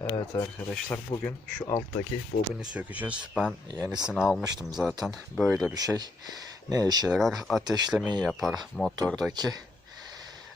Evet arkadaşlar bugün şu alttaki bobini sökeceğiz. Ben yenisini almıştım zaten. Böyle bir şey. Ne işe yarar? Ateşlemeyi yapar motordaki.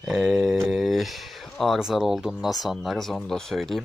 Ee, arızalı olduğunu nasıl anlarız onu da söyleyeyim.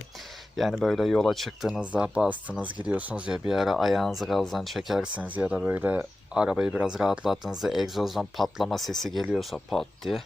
Yani böyle yola çıktığınızda bastınız gidiyorsunuz ya bir ara ayağınızı gazdan çekersiniz ya da böyle arabayı biraz rahatlattığınızda egzozdan patlama sesi geliyorsa pat diye.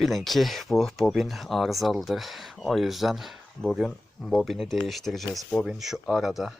Bilin ki bu bobin arızalıdır. O yüzden bugün bobini değiştireceğiz. Bobin şu arada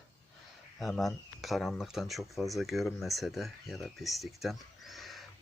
hemen karanlıktan çok fazla görünmese de ya da pislikten.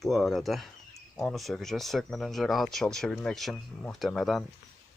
Bu arada onu sökeceğiz. Sökmeden önce rahat çalışabilmek için muhtemelen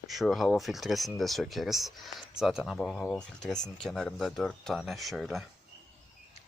şu hava filtresini de sökeriz. Zaten hava, hava filtresinin kenarında 4 tane şöyle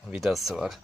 vidası var.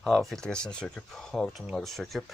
Hava filtresini söküp hortumları söküp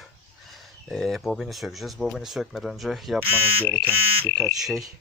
e, bobini sökeceğiz. Bobini sökmeden önce yapmanız gereken birkaç şey.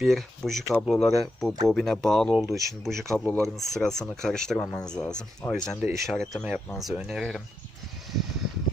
Bir, buji kabloları bu bobine bağlı olduğu için buji kablolarının sırasını karıştırmamanız lazım. O yüzden de işaretleme yapmanızı öneririm.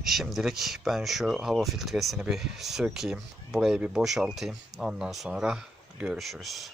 Şimdilik ben şu hava filtresini bir sökeyim. Burayı bir boşaltayım. Ondan sonra görüşürüz.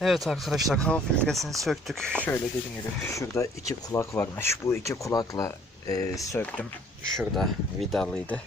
Evet arkadaşlar hava filtresini söktük. Şöyle dediğim gibi şurada iki kulak varmış. Bu iki kulakla e, söktüm. Şurada vidalıydı.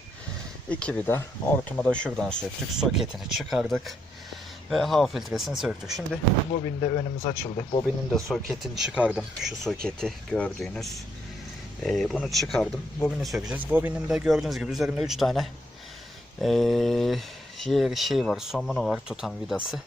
İki vida. Hortumu da şuradan söktük. Soketini çıkardık. Ve hava filtresini söktük. Şimdi bobin de önümüz açıldı. Bobinin de soketini çıkardım. Şu soketi gördüğünüz. E, bunu çıkardım. Bobini sökeceğiz. Bobinin de gördüğünüz gibi üzerinde 3 tane e, şey var. Somunu var tutan vidası.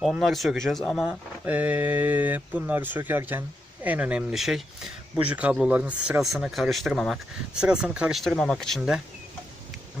Onları sökeceğiz ama eee bunları sökerken en önemli şey buji kabloların sırasını karıştırmamak. Sırasını karıştırmamak için de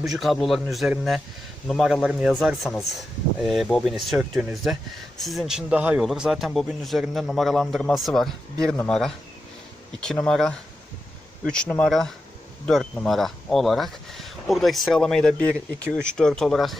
buji kabloların üzerine numaralarını yazarsanız eee, bobini söktüğünüzde sizin için daha iyi olur. Zaten bobinin üzerinde numaralandırması var. 1 numara, 2 numara, 3 numara, 4 numara olarak. Buradaki sıralamayı da 1, 2, 3, 4 olarak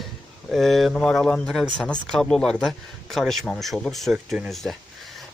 e, numaralandırırsanız kablolar da karışmamış olur söktüğünüzde.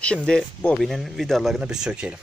Şimdi bobinin vidalarını bir sökelim.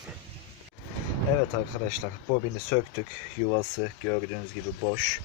Evet arkadaşlar bobini söktük. Yuvası gördüğünüz gibi boş.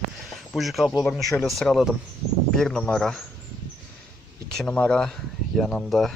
Buji kablolarını şöyle sıraladım. 1 numara, 2 numara yanında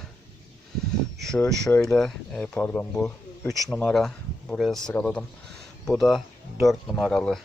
şu şöyle e, pardon bu 3 numara buraya sıraladım. Bu da 4 numaralı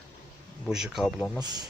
buji kablomuz.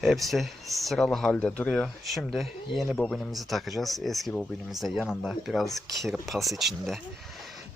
Hepsi sıralı halde duruyor. Şimdi yeni bobinimizi takacağız. Eski bobinimiz de yanında. Biraz kir pas içinde.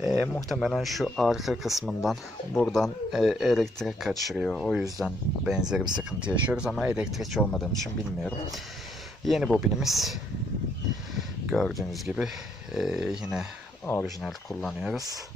Ee, muhtemelen şu arka kısmından buradan e, elektrik kaçırıyor. O yüzden benzeri bir sıkıntı yaşıyoruz ama elektrikçi olmadığım için bilmiyorum. Yeni bobinimiz gördüğünüz gibi e, yine orijinal kullanıyoruz.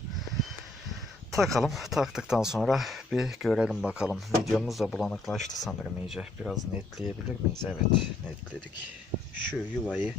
Takalım. Taktıktan sonra bir görelim bakalım. Videomuz da bulanıklaştı sanırım iyice. Biraz netleyebilir miyiz? Evet netledik. Şu yuvayı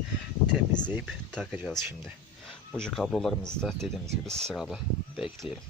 temizleyip takacağız şimdi. Ucu kablolarımızı da dediğimiz gibi sıralı bekleyelim.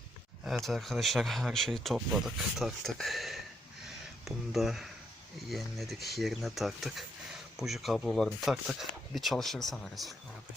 Evet arkadaşlar her şeyi topladık, taktık. Bunu da yeniledik, yerine taktık. Buji kablolarını taktık. Bir çalıştırsana abi.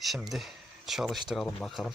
Şimdi çalıştıralım bakalım.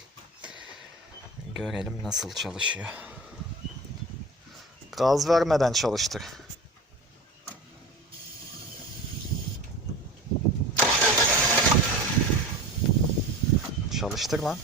Görelim nasıl çalışıyor. Gaz vermeden çalıştır. Çalıştır lan.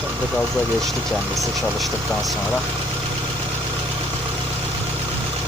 Şimdi gaza geçti kendisi çalıştıktan sonra.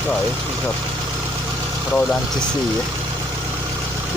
Gayet güzel. Rolantisi iyi.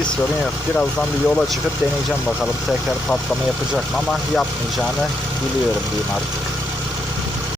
Bir sorun yok. Birazdan bir yola çıkıp deneyeceğim bakalım tekrar patlama yapacak mı ama yapmayacağını biliyorum diyeyim artık.